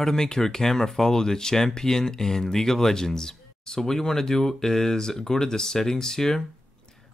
how to make your camera follow the champion in League of Legends. So what you want to do is go to the settings here,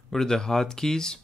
go to the hotkeys,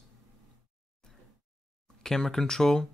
camera control,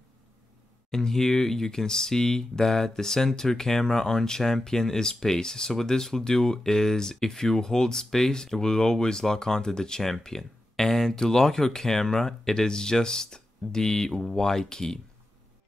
and here you can see that the center camera on champion is space. So what this will do is if you hold space, it will always lock onto the champion. And to lock your camera, it is just the Y key.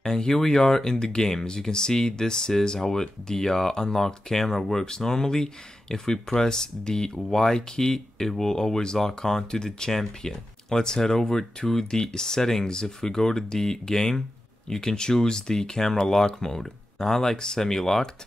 And here we are in the game. As you can see, this is how it, the uh, unlocked camera works normally. If we press the Y key, it will always lock on to the champion. Let's head over to the settings. If we go to the game, you can choose the camera lock mode. Now I like semi-locked.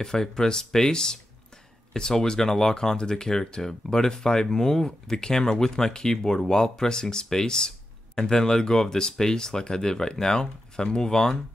If I press space, it's always gonna lock onto the character. But if I move the camera with my keyboard while pressing space, and then let go of the space like I did right now. If I move on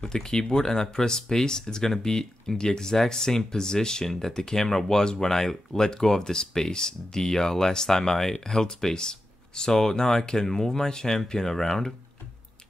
with the keyboard and I press space, it's gonna be in the exact same position that the camera was when I let go of the space the uh, last time I held space. So now I can move my champion around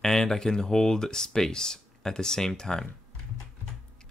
and I can hold space at the same time.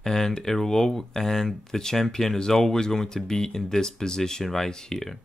And it will and the champion is always going to be in this position right here.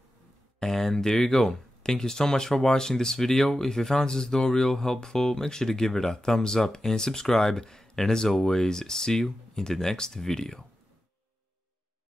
And there you go. Thank you so much for watching this video. If you found this tutorial helpful, make sure to give it a thumbs up and subscribe. And as always, see you in the next video.